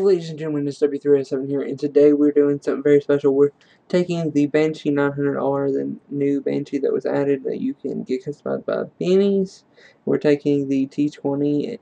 ladies and gentlemen, it's W387 here, and today we're doing something very special. We're taking the Banshee 900R, the new Banshee that was added that you can get customized by Benny's. We're taking the T20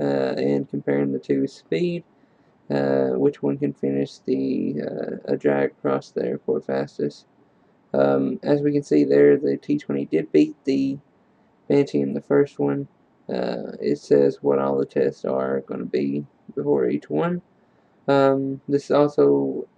uh, and comparing the two speed, uh, which one can finish the uh, a drag across the airport fastest. Um, as we can see there, the T20 did beat the Banshee in the first one. Uh, it says what all the tests are going to be before each one. Um, this also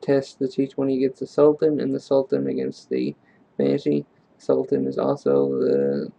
tests the T20 against the Sultan and the Sultan against the Banshee. Sultan is also the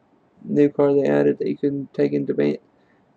new car they added that you can take into Ban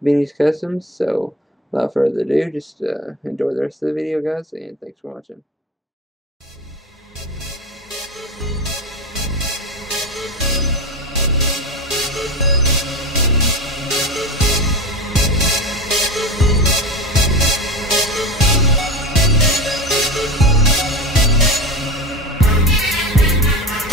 Benny's Customs. So, without further ado, just uh, enjoy the rest of the video, guys, and thanks for watching.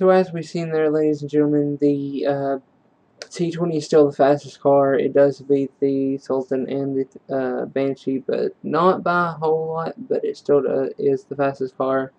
So as we've seen there, ladies and gentlemen, the uh, T20 is still the fastest car. It does beat the Sultan and the uh, Banshee, but not by a whole lot, but it still does, is the fastest car.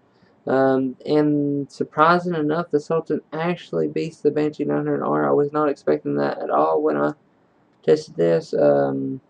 Um, and surprising enough, the Sultan actually beats the Banshee 900R. I was not expecting that at all when I tested this. Um,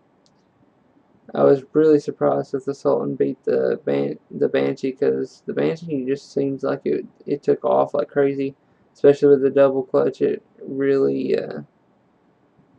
I was really surprised that the Sultan beat the ban the Banshee because the Banshee just seems like it it took off like crazy, especially with the double clutch. It really uh,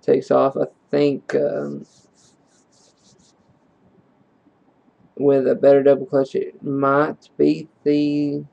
takes off. I think um, with a better double clutch, it might beat the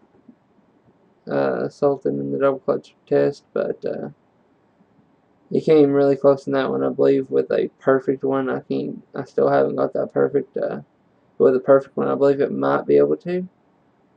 uh, Sultan in the double clutch test, but. Uh, he came really close in that one, I believe, with a perfect one. I can I still haven't got that perfect. Uh, with a perfect one, I believe it might be able to.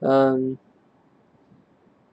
Um,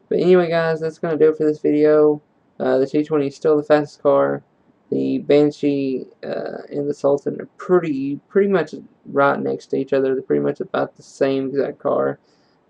but anyway, guys, that's going to do it for this video. Uh, the T20 is still the fastest car. The Banshee uh, and the Sultan are pretty, pretty much right next to each other. They're pretty much about the same exact car.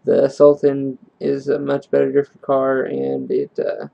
The Sultan is a much better drifter car, and it uh,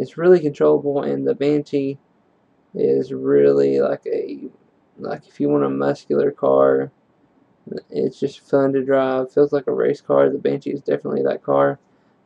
it's really controllable and the Banshee is really like a like if you want a muscular car it's just fun to drive. Feels like a race car. The Banshee is definitely that car.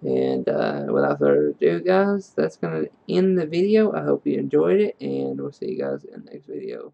And uh, without further ado guys that's gonna end the video. I hope you enjoyed it and we'll see you guys in the next video